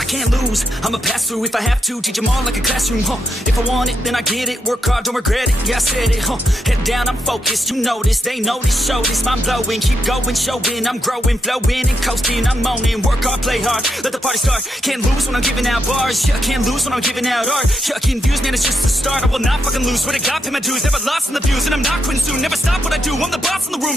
I can't lose, I'ma pass through if I have to. Teach them all like a classroom, huh? If I want it, then I get it. Work hard, don't regret it, yeah I said it, huh? Head down, I'm focused, you know this They know this, show. This, mind blowing. Keep going, showing, I'm growing Flowing and coasting, I'm moaning. Work hard, play hard, let the party start. Can't lose when I'm giving out bars. Yeah, can't lose when I'm giving out art. Yeah, views, man, it's just the start. I will not fucking lose, swear to God, pay my dues. Never lost in the views, and I'm not quitting soon. Never stop what I do, I'm the boss in the room.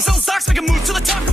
Selling stocks, making moves to the top,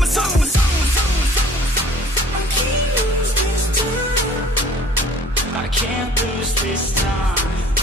I can't lose this time.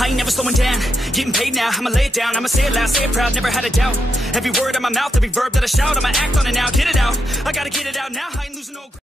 I ain't never slowing down, getting paid now, I'ma lay it down, I'ma say it loud, say it proud, never had a doubt. Every word in my mouth, every verb that I shout, I'ma act on it now, get it out. I gotta get it out now, I ain't losing no